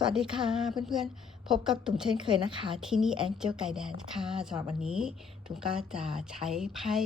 สวัสดีค่ะเพื่อนๆ พบกับตุ่มเช่นเคยนะคะ ที่นี่ Angel Guidance ค่ะสำหรับวันนี้ตุ่มก็จะใช้ไพ่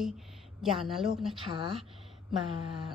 ยานโลกนะคะ มา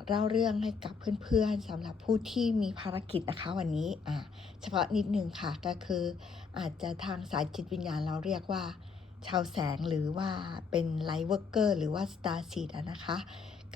เล่าเรื่องให้กับเพื่อนๆสำหรับผู้ที่มีภารกิจนะคะวันนี้อ่าเฉพาะนิดนึงค่ะก็คือ อาจจะทางสายจิตวิญญาณเราเรียกว่า ชาวแสงหรือว่าเป็นไลท์เวิร์กเกอร์หรือว่าสตาร์ซีดนะคะ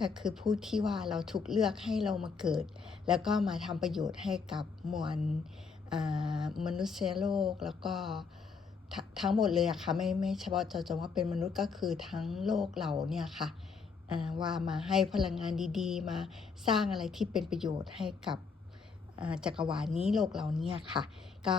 ก็คือผู้ที่ว่าเราถูกเลือกให้เรามาเกิด แล้วก็มาทำประโยชน์ให้กับมวล มนุษยโลกแล้วก็ทั้งหมดเลยอะค่ะไม่ไม่เฉพาะเจาะจงว่าเป็นมนุษย์ก็คือทั้งโลกเราเนี่ยค่ะอ่าว่ามาให้พลังงานดีๆ มาสร้างอะไรที่เป็นประโยชน์ให้กับจักรวาลนี้โลกเราเนี่ยค่ะ ก็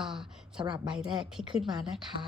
สำหรับใบแรกที่ขึ้นมานะคะ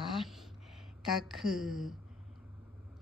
ก็คือ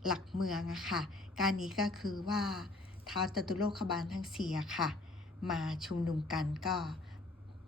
หลักเมืองอะค่ะ การนี้ก็คือว่าท้าวจตุโลกบาลทั้งสี่อะค่ะ มาชุมนุมกันก็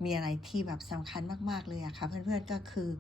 มีอะไรที่แบบสำคัญมาก ๆ เลยอะค่ะ เพื่อนๆก็คือ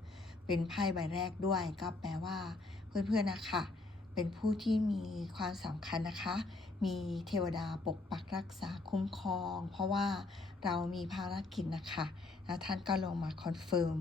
เป็นไพ่ใบแรกด้วย ก็แปลว่าเพื่อนๆนะคะ เป็นผู้ที่มีความสำคัญนะคะ มีเทวดาปกปักรักษาคุ้มครอง เพราะว่าเรามีภารกิจนะคะแล้วท่านก็ลงมาคอนเฟิร์ม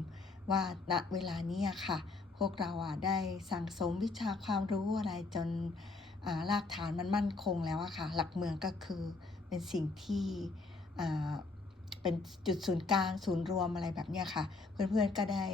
ว่าณเวลานี้อะค่ะ พวกเราอะได้สั่งสมวิชาความรู้อะไรจนรากฐานมันมั่นคงแล้วอะค่ะ หลักเมืองก็คือเป็นสิ่งที่ เป็นจุดศูนย์กลาง ศูนย์รวมอะไรแบบเนี้ยค่ะ เพื่อนๆก็ได้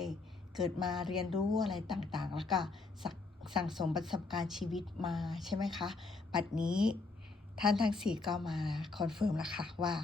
เกิดมาเรียนรู้อะไรต่างๆ แล้วก็สัส่งสมประสบการณ์ชีวิตมาใช่ไหมคะปัจนี้ท่านทั้งสี่ก็มาคอนเฟิร์มแล้วค่ะว่า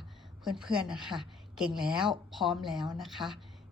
เพื่อนๆนะคะเก่งแล้วพร้อมแล้วนะคะ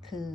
คือ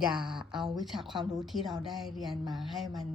อย่าเอาวิชาความรู้ที่เราได้เรียนมาให้มัน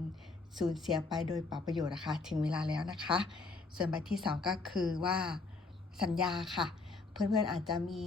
สูญเสียไปโดยปล่าประโยชน์นะคะ ถึงเวลาแล้วนะคะ ส่วนใบที่สองก็คือว่าสัญญาค่ะ เพื่อนๆอาจจะมี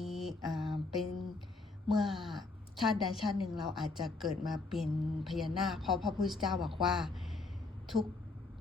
เป็นเมื่อชาติใดชาติหนึ่งเราอาจจะเกิดมาเป็นพญานาคเพราะพระพุทธเจ้าบอกว่าทุก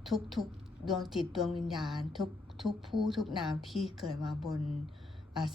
ทุกทุกดวงจิตดวงวิญญาณ ทุกทุกผู้ทุกนามที่เกิดมาบน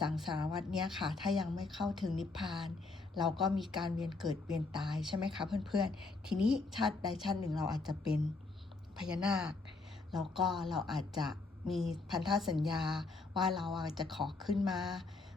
สังสารวัฏเนี้ยค่ะ ถ้ายังไม่เข้าถึงนิพพาน เราก็มีการเวียนเกิดเวียนตายใช่ไหมคะเพื่อนๆ ทีนี้ชาติใดชาติหนึ่งเราอาจจะเป็นพญานาค แล้วก็เราอาจจะ มีพันธสัญญาว่าเราจะขอขึ้นมา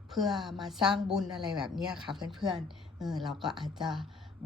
เพื่อมาสร้างบุญอะไรแบบนี้ค่ะ เพื่อนๆเออเราก็อาจจะ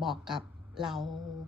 บอกกับเรา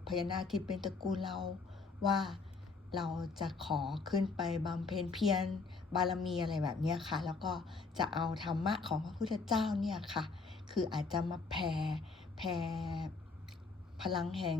พญานาคที่เป็นตระกูลเราว่าเราจะขอขึ้นไปบำเพ็ญเพียรบารมีอะไรแบบนี้ค่ะ แล้วก็จะเอาธรรมะของพระพุทธเจ้าเนี่ยค่ะ คืออาจจะมาแผ่แผ่ ลังแห่ง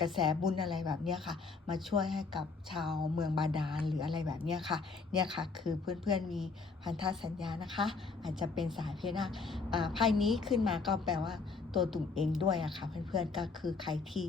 กระแสบุญอะไรแบบเนี้ยค่ะ มาช่วยให้กับชาวเมืองบาดาลหรืออะไรแบบเนี้ยค่ะ เนี่ยค่ะ คือเพื่อนๆมีพันธสัญญานะคะ อาจจะเป็นสายเพศนาคอ่าไพ่นี้ขึ้นมาก็แปลว่าตัวตุ่มเองด้วยอะค่ะ เพื่อนๆก็คือใครที่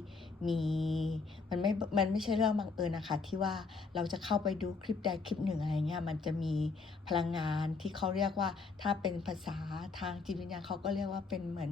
มีมันไม่มันไม่ใช่เรื่องบังเอิญนะคะ ที่ว่าเราจะเข้าไปดูคลิปใดคลิปหนึ่งอะไรเงี้ยมันจะมีพลังงานที่เขาเรียกว่าถ้าเป็นภาษาทางจิตวิญญาณเขาก็เรียกว่าเป็นเหมือน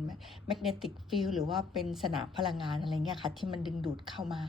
magnetic field หรือว่าเป็นสนามพลังงานอะไรเงี้ยค่ะ ที่มันดึงดูดเข้ามา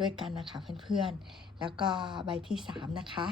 ด้วยกันนะคะเพื่อนๆแล้วก็ใบที่สามนะคะ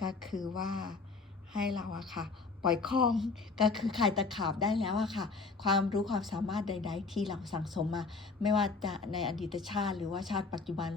ก็คือว่าให้เราอะค่ะ ปล่อยคลองก็คือขายตะขาบได้แล้วอะค่ะ ความรู้ความสามารถใด ๆ ที่เราสั่งสมมา ไม่ว่าจะในอดีตชาติ หรือว่าชาติปัจจุบัน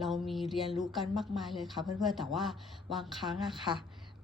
เรามีเรียนรู้กันมากมายเลยค่ะ เพื่อนๆแต่ว่าบางครั้งอะค่ะ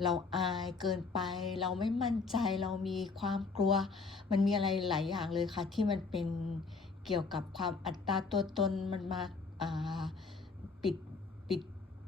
เราอายเกินไป เราไม่มั่นใจเรามีความกลัว มันมีอะไรหลายอย่างเลยค่ะ ที่มันเป็นเกี่ยวกับความอัตราตัวตนมันมาอ่าปิด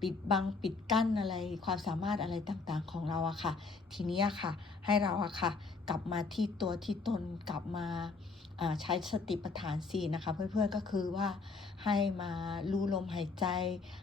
ปิดบังปิดกั้นอะไรความสามารถอะไรต่างๆของเราอะค่ะ ทีนี้อะค่ะ ให้เราอะค่ะ กลับมาที่ตัวที่ตนกลับมาอ่าใช้สติปัฏฐานสี่นะคะ เพื่อนๆก็คือว่าให้มารู้ลมหายใจ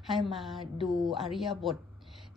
ให้มาดูอริยบท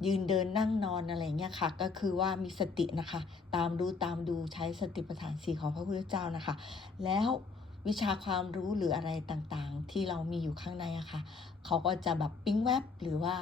ยืนเดินนั่งนอนอะไรเงี้ยค่ะ ก็คือว่ามีสตินะคะ ตามรู้ตามดูใช้สติปัฏฐานสี่ของพระพุทธเจ้านะคะ แล้ววิชาความรู้หรืออะไรต่างๆ ที่เรามีอยู่ข้างในอะค่ะ เขาก็จะแบบปิ๊งแวบหรือว่า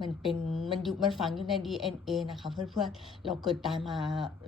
มันเป็นมันอยู่มันฝังอยู่ใน DNA นะคะ เพื่อนๆ เราเกิดตายมา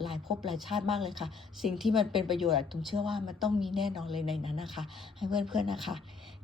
หลายภพหลายชาติมากเลยค่ะ สิ่งที่มันเป็นประโยชน์ตุ้มเชื่อว่ามันต้องมีแน่นอนเลยในนั้นนะคะ ให้เพื่อนๆนะคะ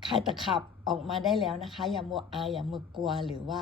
คลายตะขับออกมาได้แล้วนะคะ อย่ามัวอายอย่ามัวกลัวหรือว่า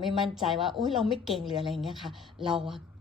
ไม่มั่นใจว่าอุ้ยเราไม่เก่งหรืออะไรเงี้ยค่ะ เรา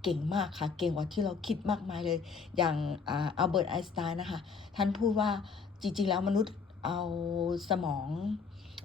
เก่งมากค่ะ เก่งกว่าที่เราคิดมากมายเลย อย่างอัลเบิร์ตไอน์สไตน์นะคะ ท่านพูดว่าจริงๆแล้วมนุษย์เอาสมอง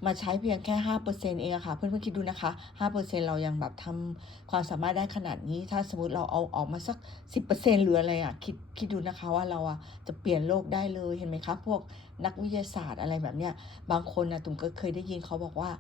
มาใช้เพียงแค่ห้าเปอร์เซ็นเองอะค่ะ เพื่อนๆคิดดูนะคะห้าเปอร์เซ็นเรายังแบบทำความสามารถได้ขนาดนี้ ถ้าสมมติเราเอาออกมาสักสิบเปอร์เซ็นหรืออะไรอะคิดคิดดูนะคะว่าเราอะจะเปลี่ยนโลกได้เลยเห็นไหมคะ พวกนักวิทยาศาสตร์อะไรแบบเนี้ย บางคนนะตุ่มก็เคยได้ยินเขาบอกว่า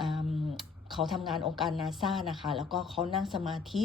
อืมเขาทำงานองค์การนาซานะคะ แล้วก็เขานั่งสมาธิ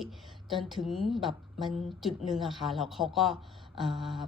จนถึงแบบมันจุดหนึ่งอะค่ะ แล้วเขาก็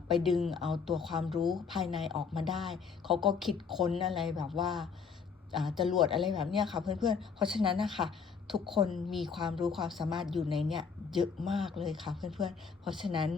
ไปดึงเอาตัวความรู้ภายในออกมาได้ เขาก็คิดค้นอะไรแบบว่า จรวดอะไรแบบเนี้ยค่ะเพื่อนๆ เพราะฉะนั้นนะคะทุกคนมีความรู้ความสามารถอยู่ในเนี้ยเยอะมากเลยค่ะเพื่อนๆ เพราะฉะนั้น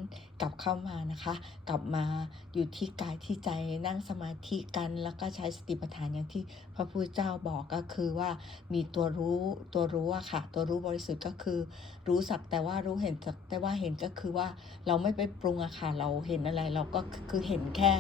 กลับเข้ามานะคะ กลับมาอยู่ที่กายที่ใจนั่งสมาธิกัน แล้วก็ใช้สติปัฏฐานอย่างที่พระพุทธเจ้าบอกก็คือว่ามีตัวรู้ตัวรู้อะค่ะ ตัวรู้บริสุทธิ์ก็คือ รู้สักแต่ว่ารู้เห็นสักแต่ว่าเห็นก็คือว่าเราไม่ไปปรุงอะค่ะเราเห็นอะไรเราก็คือเห็นแค่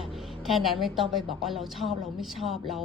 แค่นั้นไม่ต้องไปบอกว่าเราชอบเราไม่ชอบเรา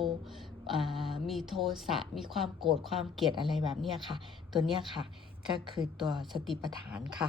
มีโทสะมีความโกรธความเกลียดอะไรแบบเนี้ค่ะ ตัวเนี้ยค่ะก็คือตัวสติปัฏฐานค่ะ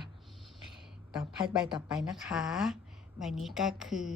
ต่อไปใบต่อไปนะคะ ใบนี้ก็คือ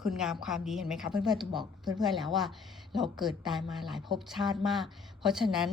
คุณงามความดีเห็นไหมคะเพื่อนๆตุบอกเพื่อนๆแล้วว่า เราเกิดตายมาหลายภพชาติมาก เพราะฉะนั้น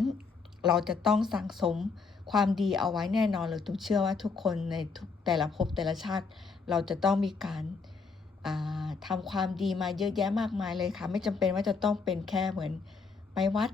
เราจะต้องสั่งสมความดีเอาไว้แน่นอนเลยตุ้มเชื่อว่าทุกคนในทุกแต่ละภพแต่ละชาติ เราจะต้องมีการ อ่าทำความดีมาเยอะแยะมากมายเลยค่ะ ไม่จำเป็นว่าจะต้องเป็นแค่เหมือนไปวัด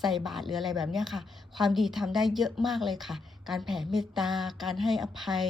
ใส่บาตรหรืออะไรแบบนี้ค่ะ ความดีทำได้เยอะมากเลยค่ะ การแผ่เมตตา การให้อภัย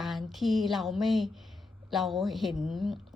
การที่เราไม่เราเห็น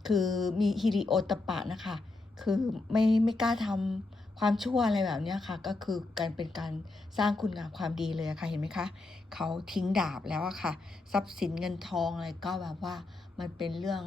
คือมีฮิริโอตปะนะคะ คือไม่ไม่กล้าทำความชั่วอะไรแบบนี้ค่ะ ก็คือการเป็นการสร้างคุณงามความดีเลยะค่ะเห็นไหมคะเขาทิ้งดาบแล้วอะค่ะ ทรัพย์สินเงินทองอะไรก็แบบว่ามันเป็นเรื่อง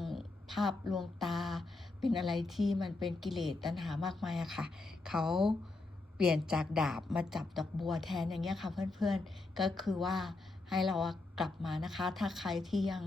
ภาพลวงตา เป็นอะไรที่มันเป็นกิเลสตัณหามากมายอะค่ะ เขาเปลี่ยนจากดาบมาจับดอกบัวแทนอย่างเงี้ยค่ะเพื่อนๆ ก็คือว่าให้เรากลับมานะคะ ถ้าใครที่ยัง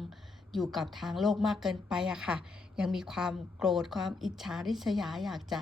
อยู่กับทางโลกมากเกินไปอะค่ะ ยังมีความโกรธความอิจฉาริษยาอยากจะ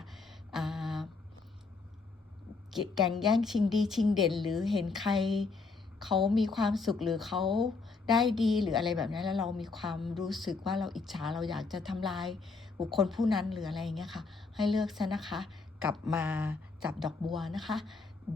แก่งแย่งชิงดีชิงเด่น หรือเห็นใคร เขามีความสุขหรือเขาได้ดีหรืออะไรแบบนั้นแล้วเรามีความรู้สึกว่าเราอิจฉาเราอยากจะทำลายบุคคลผู้นั้นหรืออะไรอย่างเงี้ยค่ะ ให้เลือกซะนะคะ กลับมาจับดอกบัวนะคะ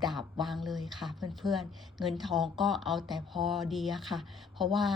ดาบวางเลยค่ะ เพื่อนๆ เงินทองก็เอาแต่พอดีอะค่ะ เพราะว่า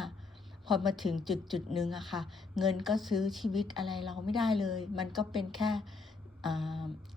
พอมาถึงจุดจุดหนึ่งอะค่ะ เงินก็ซื้อชีวิตอะไรเราไม่ได้เลย มันก็เป็นแค่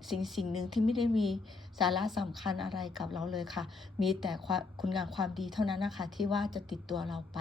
สิ่งสิ่งหนึ่งที่ไม่ได้มีสาระสำคัญอะไรกับเราเลยค่ะ มีแต่ค,คุณงามความดีเท่านั้นนะคะ ที่ว่าจะติดตัวเราไป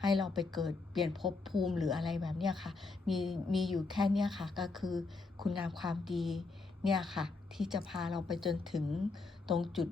ให้เราไปเกิดเปลี่ยนภพภูมิหรืออะไรแบบเนี้ยค่ะ มีมีอยู่แค่เนี้ยค่ะ ก็คือคุณงามความดีเนี่ยค่ะ ที่จะพาเราไปจนถึงตรงจุด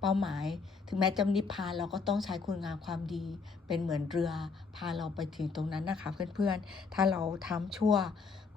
เป้าหมาย ถึงแม้จะนิพพานเราก็ต้องใช้คุณงามความดี เป็นเหมือนเรือพาเราไปถึงตรงนั้นนะคะ เพื่อนๆ ถ้าเราทำชั่ว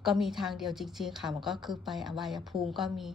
ก็มีทางเดียวจริง ๆ ค่ะ มันก็คือไปอบายภูมิก็มี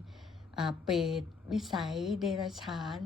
เปรตวิสัย เดรัจฉาน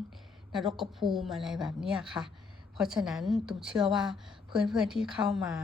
นรกภูมิอะไรแบบเนี้ยค่ะ เพราะฉะนั้นตุ่มเชื่อว่าเพื่อนๆที่เข้ามา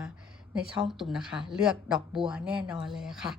ในช่องตุ่มนะคะ เลือกดอกบัวแน่นอนเลยค่ะ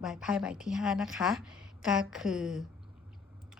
ใบไพ่ใบที่ 5 นะคะ ก็คือ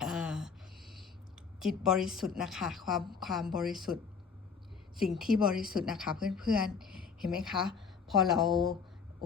อจิตบริสุทธิ์นะคะ ความความบริสุทธิ์ สิ่งที่บริสุทธิ์นะคะเพื่อนๆ เห็นไหมคะ พอเรา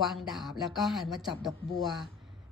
วางดาบแล้วก็หันมาจับดอกบัว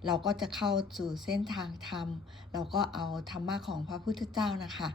เราก็จะเข้าสู่เส้นทางธรรม เราก็เอาธรรมะของพระพุทธเจ้านะคะ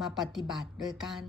มาปฏิบัติโดยการ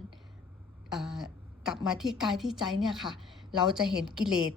กลับมาที่กายที่ใจเนี่ยค่ะ เราจะเห็นกิเลส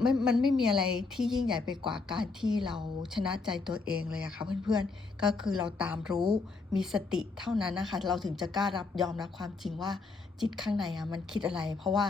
ไม่มันไม่มีอะไรที่ยิ่งใหญ่ไปกว่าการที่เราชนะใจตัวเองเลยอะค่ะเพื่อนๆ ก็คือเราตามรู้มีสติเท่านั้นนะคะ เราถึงจะกล้ารับยอมรับความจริงว่าจิตข้างในอะมันคิดอะไร เพราะว่า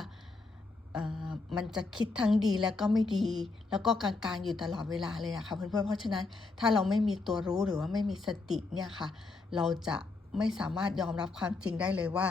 มันจะคิดทั้งดีแล้วก็ไม่ดี แล้วก็กลางๆอยู่ตลอดเวลาเลยอะค่ะเพื่อนๆเพราะฉะนั้นถ้าเราไม่มีตัวรู้หรือว่าไม่มีสติเนี่ยค่ะ เราจะไม่สามารถยอมรับความจริงได้เลยว่า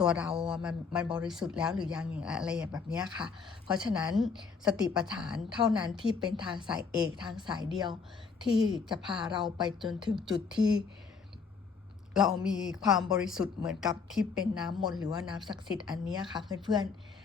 ตัวเรา มันมันบริสุทธิ์แล้วหรือยังอย่างอะไรแบบนี้ค่ะ เพราะฉะนั้นสติปัฏฐานเท่านั้นที่เป็นทางสายเอกทางสายเดียว ที่จะพาเราไปจนถึงจุดที่เรามีความบริสุทธิ์เหมือนกับที่เป็นน้ำมนต์หรือว่าน้ำศักดิ์สิทธิ์อันนี้ค่ะเพื่อนๆอา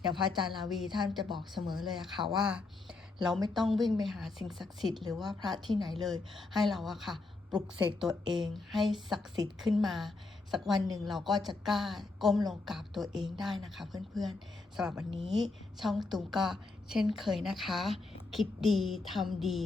อย่างพระอาจารย์ลาวีท่านจะบอกเสมอเลยอะค่ะว่า เราไม่ต้องวิ่งไปหาสิ่งศักดิ์สิทธิ์หรือว่าพระที่ไหนเลย ให้เราอะค่ะปลุกเสกตัวเองให้ศักดิ์สิทธิ์ขึ้นมา สักวันหนึ่งเราก็จะกล้าก้มลงกราบตัวเองได้นะคะ เพื่อนๆสำหรับวันนี้ช่องตุงก็เช่นเคยนะคะ คิดดีทำดี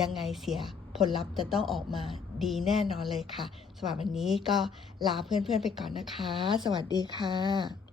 ยังไงเสียผลลัพธ์จะต้องออกมาดีแน่นอนเลยค่ะสำหรับวันนี้ก็ลาเพื่อนๆไปก่อนนะคะ สวัสดีค่ะ